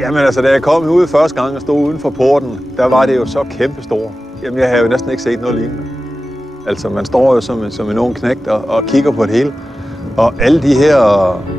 Jamen altså, da jeg kom ud første gang og stod uden for porten, der var det jo så kæmpestort. Jamen, jeg havde jo næsten ikke set noget lignende. Altså, man står jo som, som en ung knægt og, og kigger på det hele. Og alle de her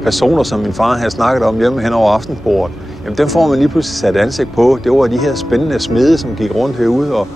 personer, som min far havde snakket om hjemme hen over aftensbordet, jamen dem får man lige pludselig sat ansigt på. Det var de her spændende smede, som gik rundt herude, og,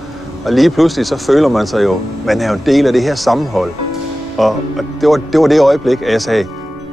og lige pludselig så føler man sig jo, man er jo en del af det her sammenhold. Og, og det, var, det var det øjeblik, at jeg sagde,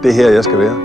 det er her, jeg skal være.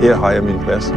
Her har jeg min plads.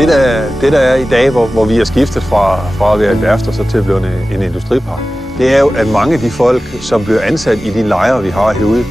Det der, det der er i dag, hvor, hvor vi er skiftet fra, fra at være et værft og så til at blive en, en industripark, det er jo, at mange af de folk, som bliver ansat i de lejre, vi har herude,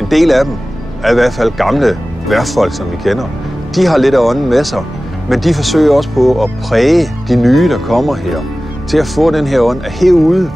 en del af dem er i hvert fald gamle værftfolk, som vi kender. De har lidt af ånden med sig, men de forsøger også på at præge de nye, der kommer her, til at få den her ånd, at herude,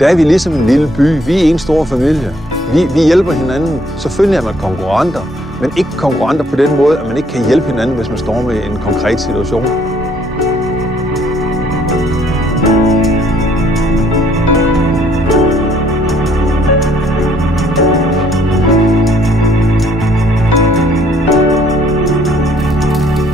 der er vi ligesom en lille by. Vi er en stor familie. Vi, vi hjælper hinanden. Selvfølgelig er man konkurrenter, men ikke konkurrenter på den måde, at man ikke kan hjælpe hinanden, hvis man står med en konkret situation.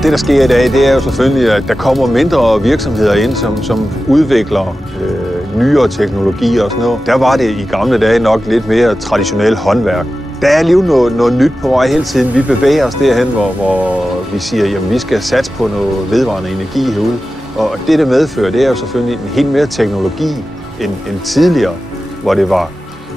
Det, der sker i dag, det er jo selvfølgelig, at der kommer mindre virksomheder ind, som, som udvikler øh, nyere teknologier og sådan noget. Der var det i gamle dage nok lidt mere traditionelt håndværk. Der er lige noget, noget nyt på vej hele tiden. Vi bevæger os derhen, hvor, hvor vi siger, at vi skal satse på noget vedvarende energi herude. Og det, det medfører, det er jo selvfølgelig en helt mere teknologi end, end tidligere, hvor det var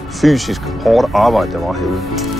fysisk hårdt arbejde, der var herude.